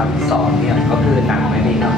ามสองเนี่ยก็คือหนังไม่มีเนาะ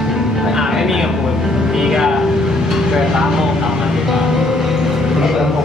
อ่าไม่มีกับคุณมีก็เกิดตามโมงตามมันดีกว่า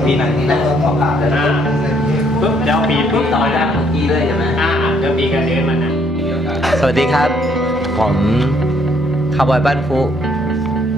มีหนังที่น่าจะขอบลาแล้วอ่าปุ๊บเดี๋ยวปีปุ๊บต่ต่ออได้ได้เมื่อกี้เลยใช่ไหมอ่าเดี๋ยวปีกันเดินมันนะสวัสดีครับ ผมคาร์บอยบ้านฟุ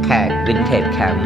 แขกวินเทจแคมป์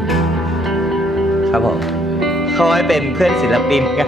ครับผมเขาให้เป็นเพื่อนศิลปินครับ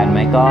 กดดันไหมก็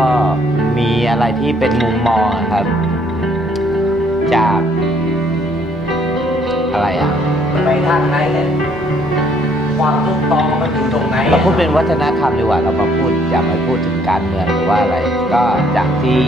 มีอะไรที่เป็นมุมมองอะครับ จากอะไรอะไปทางไหนเนี่ยความถูกต้องมันอยู่ตรงไหนเราพูดเป็นวัฒนธรรมดีกว่าเรามาพูดอย่ามาพูดถึงการเมืองหรือว่าอะไร ก็จากที่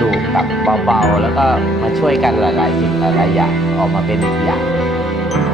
ดูๆกับเบาๆ แล้วก็มาช่วยกันหลายๆ สิ่งหลายๆอย่างออกมาเป็นอีกอย่าง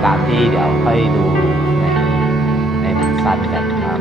ตามที่เดี๋ยวค่อยดูในในหนังสั้นกันครับ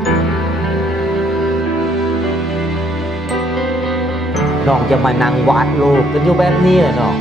น้องจะมานั่งวาดรูปกันอยู่แบบนี้เหรอน้อง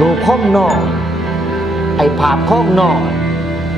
รูปข้องน้อง ไอ้ภาพข้องน้อง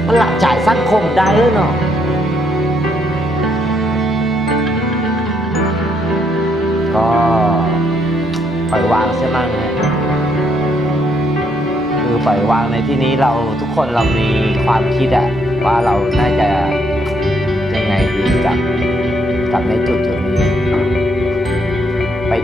มันหลักจ่ายสังคมได้เลยน้องก็ปล่อยวางใช่ไหมงคือปล่อยวางในที่นี้เราทุกคนเรามีความคิดอะว่าเราน่าจะยังไงดีกับกับในจุด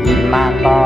อินมากก็